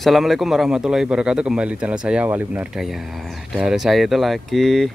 Assalamualaikum warahmatullahi wabarakatuh. Kembali channel saya Wali Benardaya Dari saya itu lagi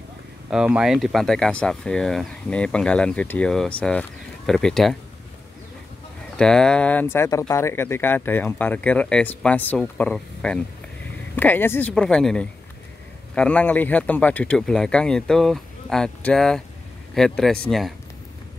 uh, main di Pantai Kasab ya. Ini penggalan video berbeda. Dan saya tertarik ketika ada yang parkir Espa Super Fan Kayaknya sih Super Fan ini. Karena ngelihat tempat duduk belakang itu ada headrestnya.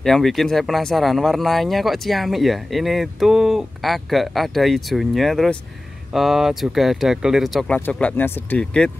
Yang bikin saya penasaran warnanya kok ciamik ya? Ini tuh agak ada hijaunya terus uh, juga ada clear coklat-coklatnya sedikit.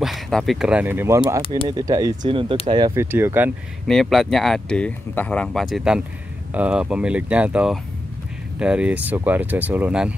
Wah tapi keren ini. Mohon maaf ini tidak izin untuk saya videokan. Ini platnya AD Entah orang Pacitan uh, pemiliknya atau dari Sukoharjo Solonan.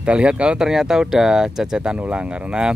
Kita lihat kalau ternyata udah cacetan ulang Karena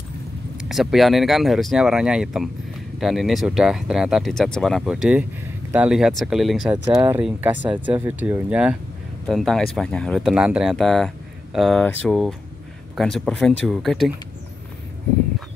spion ini kan harusnya warnanya hitam. Dan ini sudah ternyata dicat sewarna body Kita lihat sekeliling saja Ringkas saja videonya Tentang espahnya Lalu tenang ternyata uh, su bukan super fan juga ding.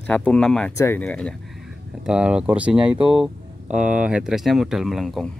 16 aja ini kayaknya. Atau kursinya itu uh, headrestnya modal melengkung.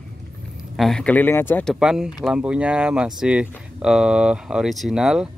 Nah keliling aja depan lampunya masih uh, original.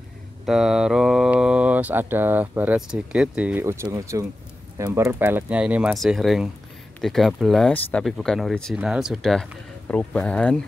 Terus ada baret sedikit di ujung-ujung bumper. Peleknya ini masih ring 13 tapi bukan original sudah perubahan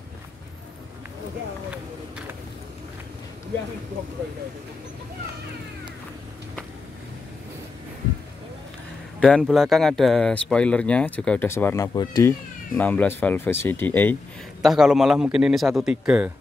dan belakang ada spoilernya juga udah sewarna body 16 valve CDA entah kalau malah mungkin ini 13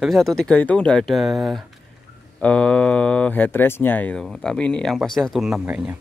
tapi 13 itu udah ada uh, headrestnya itu. Tapi ini yang pasti 16 kayaknya.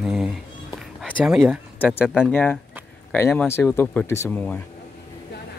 Nih ah, jamik ya cacatannya kayaknya masih utuh body semua.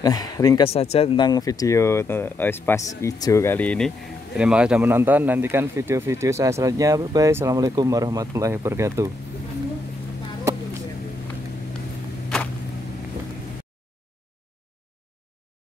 Nah ringkas saja tentang video espas hijau kali ini. Terima kasih sudah menonton. Nantikan video-video saya selanjutnya. Bye bye assalamualaikum warahmatullahi wabarakatuh